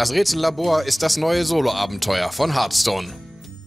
Das Rätsellabor ist das neue Solo-Abenteuer von Hearthstone.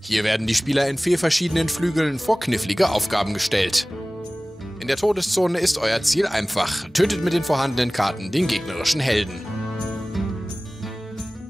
Hier werden die Spieler in vier verschiedenen Flügeln vor knifflige Aufgaben gestellt. In der Todeszone ist euer Ziel einfach. Tötet mit den vorhandenen Karten den gegnerischen Helden.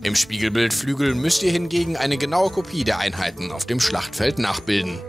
Im Spiegelbildflügel müsst ihr hingegen eine genaue Kopie der Einheiten auf dem Schlachtfeld nachbilden.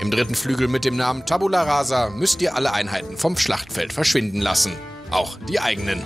Im dritten Flügel mit dem Namen Tabula Rasa müsst ihr alle Einheiten vom Schlachtfeld verschwinden lassen. Auch die eigenen.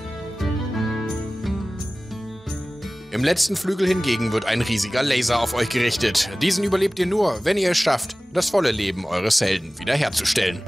Im letzten Flügel hingegen wird ein riesiger Laser auf euch gerichtet. Diesen überlebt ihr nur, wenn ihr es schafft, das volle Leben eures Helden wiederherzustellen.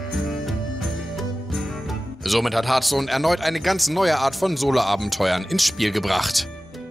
Somit hat Hearthstone erneut eine ganz neue Art von Solo-Abenteuern ins Spiel gebracht.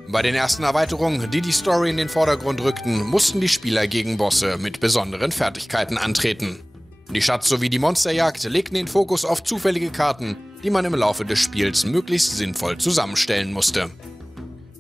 Bei den ersten Erweiterungen, die die Story in den Vordergrund rückten, mussten die Spieler gegen Bosse mit besonderen Fertigkeiten antreten. Die Schatz- sowie die Monsterjagd legten den Fokus auf zufällige Karten, die man im Laufe des Spiels möglichst sinnvoll zusammenstellen musste.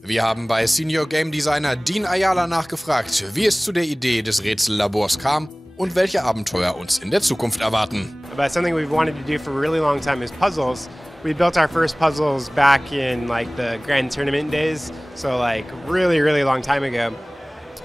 Wir haben bei Senior Game Designer Dean Ayala nachgefragt, wie es zu der Idee des Rätsellabors kam und welche Abenteuer uns in der Zukunft erwarten. But something we've wanted to do for a really long time is puzzles. We built our first puzzles back in like the grand tournament days, so like really, really long time ago.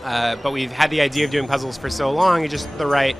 Uh, but we've had the idea of doing puzzles for so long, it's just the right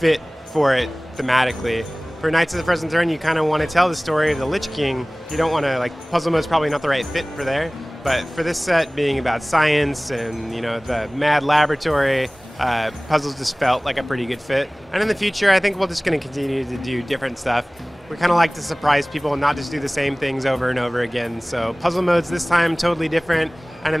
fit for it thematically. For Knights of the Frozen Throne, you kind of want to tell the story of the Lich King. You don't want to like puzzle mode's probably not the right fit for there. But for this set being about science and you know the mad laboratory, uh, puzzles just felt like a pretty good fit. And in the future, I think we're just going to continue to do different stuff. We kind of like to surprise people and not just do the same things over and over again. So puzzle modes this time totally different, and in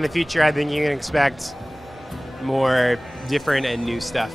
the future, I think you can expect more different and new stuff.